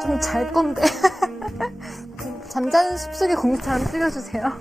좀 잘 건데. 잠자는 숲속의 공기처럼 찍어주세요.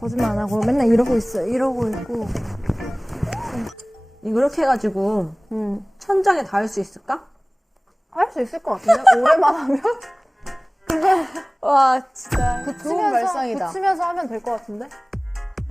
거짓말 안 하고 맨날 이러고 있어요. 이러고 있고. 이렇게 해가지고 음. 천장에 닿을 수 있을까? 할 수 있을 것 같은데? 오래만 하면? 와 진짜 붙이면서, 발상이다. 붙이면서 하면 될 것 같은데?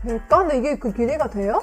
될까? 근데 이게 그 길이가 돼요?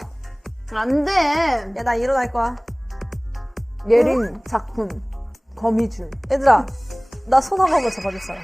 안 돼. 야 나 일어날 거야 예린 작품. 거미줄. 얘들아 나 손 한 번만 잡아줄 사람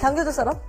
당겨줄 사람?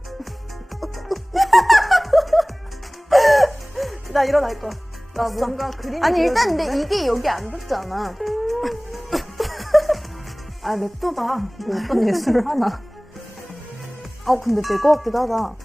나 일어날 거야 나 뭔가 그림 아니 일단 근데 이게 여기 안 붙잖아. 아 냅둬봐 뭐 어떤 예술을 하나 아 근데 될 것 같기도 하다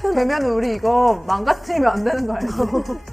되면 우리 이거 망가뜨리면 안 되는 거 알지?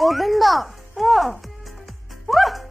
어 된다. 와!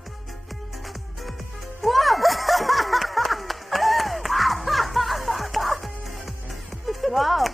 와우.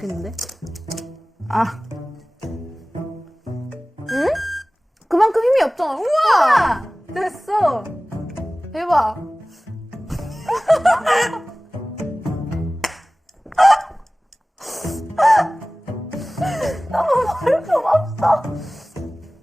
근데? 아 그만큼 힘이 없잖아. 우와. 됐어 대박.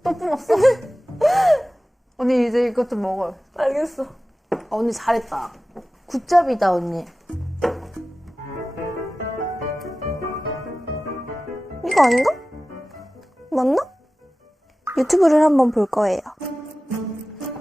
또 뿜었어 언니 이제 이것 좀 먹어요 알겠어 아, 언니 잘했다. 굿잡이다 언니. 이거 아닌가? 맞나? 유튜브를 한번 볼 거예요.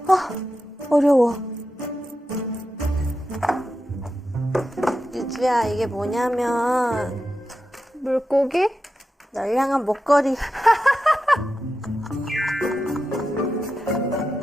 아, 어려워. 유주야, 이게 뭐냐면, 물고기? 널 향한 목걸이.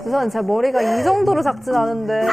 우선 제 머리가 이 정도로 작진 않은데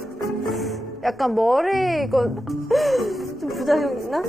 약간 머리 이거 좀 부작용 있나?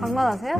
장난하세요?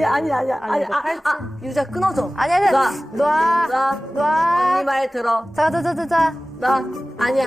야 아니 아니 아니 아니, 이거 아, 팔찌. 아, 유자 끊어져 아니 아니 놔. 놔나 놔. 언니 말 들어 자자자자자 나 아니야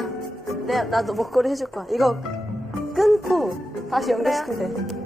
내가 나도 목걸이 해줄 거야 이거 끊고 다시 연결시키면 돼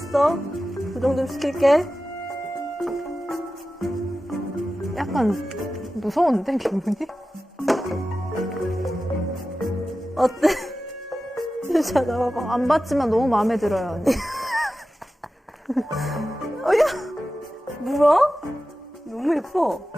있어? 고정 좀 시킬게. 약간 무서운데 기분이? 어때? 유자 나와봐. 안 봤지만 너무 마음에 들어요 언니. 어야! 뭐야? 너무 예뻐.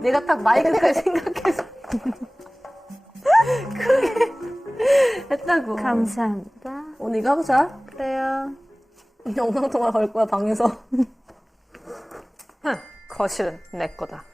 내가 딱 마이크를 생각해서. 크게 했다고. 감사합니다. 오늘 이거 하고 자. 그래요 영상통화 걸 거야 방에서 거실은 내 거다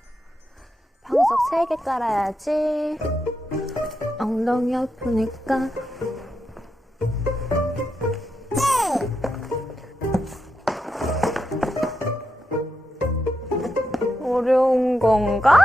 방석 3개 깔아야지. 엉덩이 아프니까 어려운 건가?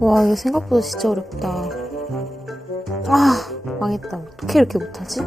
와 이거 생각보다 진짜 어렵다. 아 망했다. 어떻게 이렇게 못하지?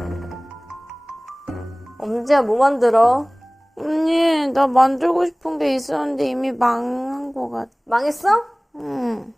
엄지야 뭐 만들어? 언니 나 만들고 싶은 게 있었는데 이미 망한 것 같아. 망했어? 응.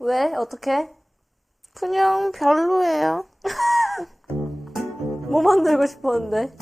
왜? 어떻게? 그냥 별로예요. 뭐 만들고 싶었는데?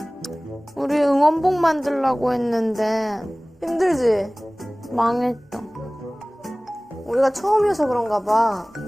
우리 응원봉 만들려고 했는데 힘들지? 망했다. 우리가 처음이어서 그런가 봐.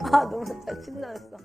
아, 너무 잘 신나했어.